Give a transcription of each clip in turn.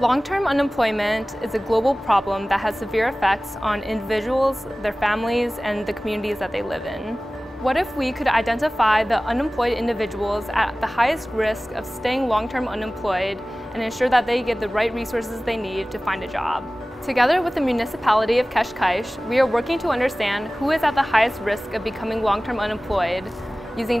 Long-term unemployment is a global problem that has severe effects on individuals, their families, and the communities that they live in. What if we could identify the unemployed individuals at the highest risk of staying long-term unemployed and ensure that they get the right resources they need to find a job? Together with the municipality of Cascais, we are working to understand who is at the highest risk of becoming long-term unemployed using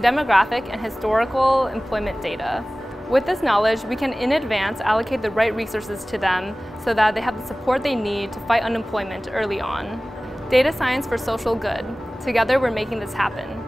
demographic and historical employment data. With this knowledge, we can in advance allocate the right resources to them so that they have the support they need to fight unemployment early on. Data science for social good. Together, we're making this happen.